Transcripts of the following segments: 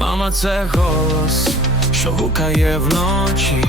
Мама, це голос, що гукає вночі.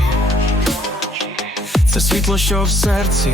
Це світло, що в серці,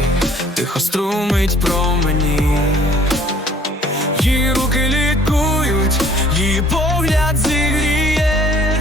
тихо струмить промені. Її руки лікують, її погляд зігріє.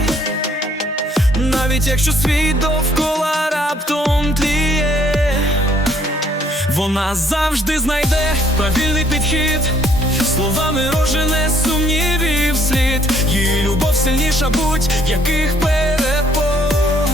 Навіть якщо світ довкола раптом тліє, вона завжди знайде правильний підхід, словами рожене сумнівів слід, її любов сильніша будь-яких перепон.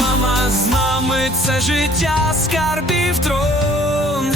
Мама з нами це життя скарбів трон.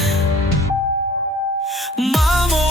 Мамо,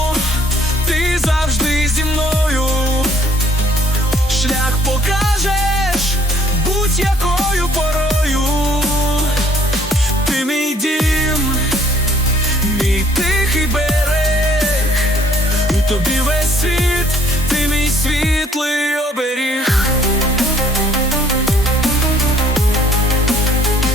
тобі весь світ, ти мій світлий оберіг.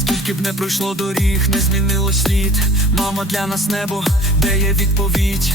Скільки б не пройшло доріг, не змінило слід. Мама для нас небо, де є відповідь.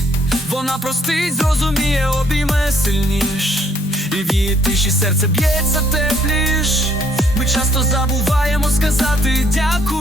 Вона простить, зрозуміє, обійме сильніш. І в її тиші серце б'ється тепліш. Ми часто забуваємо сказати дякую,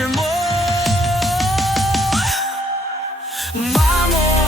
хочемо. Мамо,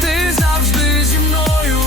ти завжди зі мною.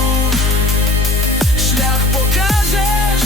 Шлях покажеш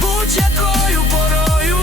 будь-якою порою.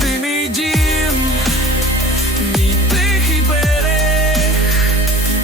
Ти мій дім, мій тихий берег.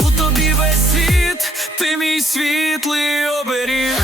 У тобі весь світ, ти мій світлий оберіг.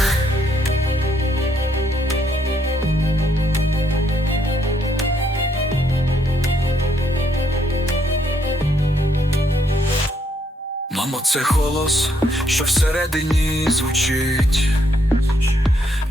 Мамо, це голос, що всередині звучить.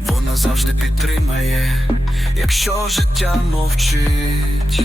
Вона завжди підтримає, якщо життя мовчить.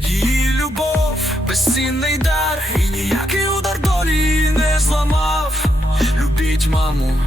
Її любов, безцінний дар, і ніякий удар долі не зламав. Любіть маму,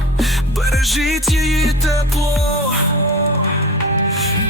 бережіть її тепло.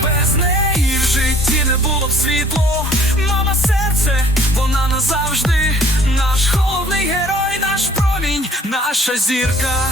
Без неї в житті не було б світло. Мама серце, вона назавжди. Наша зірка.